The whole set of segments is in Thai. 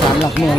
ศาลหลักเมือง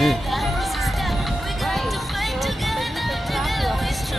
นี่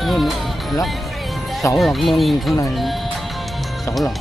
นู่นลักเสาหลักเมืองอยู่ข้างในเสาหลัก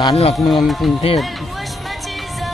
ศาลหลักเมืองกรุงเทพ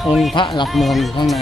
องค์พระหลักเมืองข้างใน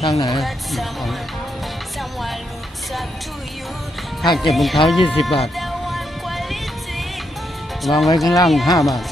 ข้างไหนเอาค่าเก็บรองเท้า 20 บาท วางไว้ข้างล่าง 5 บาท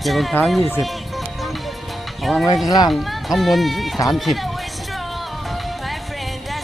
เก็บรองเท้า 20 วางไว้ข้างล่าง ข้างบน 30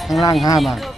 ข้างล่าง 5 บาทเข้ามาอ่า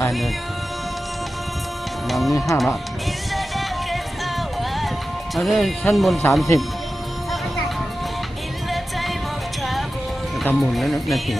ใช่เลยวางนี้ห้าบาทแล้วได้ชั้นบนสามสิบทำบุญแล้วนะนาที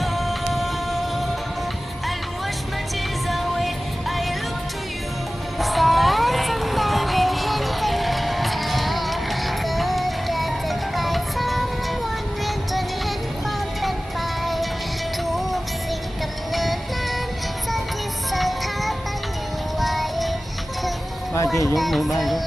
บ้านที่ยกมือบ้านยก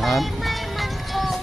ครับไม่มั่นคง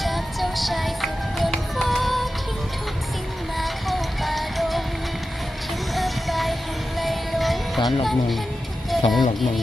จากเจ้าชายสุดบนฟ้าทิ้งทุกสิ่งมาเข้าป่าดงทิ้งอับไปหุ่นไหลลงศาลหลักเมืองเสาหลักเมือง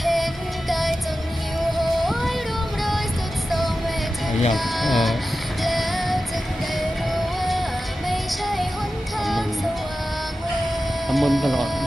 เห็นกายจนหิวโหยร่วงเอยากเอ่อแล้วจึงได้รู้ว่าม่ใช่หนทางสว่างเลยทำบุญตลอด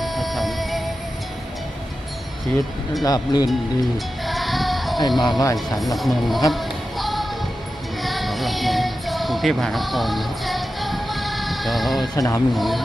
ชีวิตราบรื่นดี ให้มาไหว้ศาลหลักเมืองนะครับศาลหลักเมืองกรุงเทพมหานครนะครับแถวสนามหลวง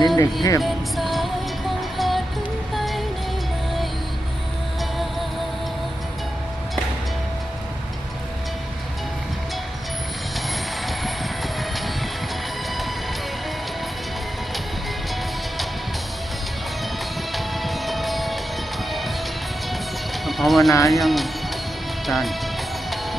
นี้เด็กเทพเป็นสายคงขาดพึ่งไปในไม่นานภาวนายังอาจารย์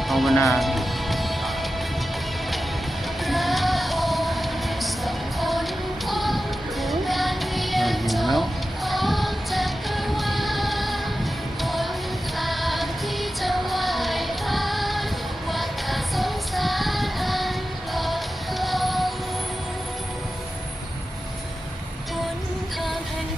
ภาวนา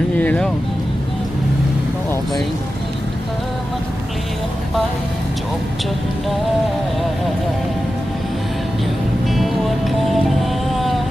ไม่มีแล้วต้องออกไปเธอมันเปลี่ยนไปจบจนได้ยังปวดกาย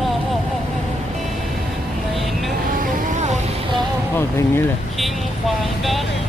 ไม่นึกว่าเราเข้าเพลงนี้เลยทิ้งขวางกันได้ง่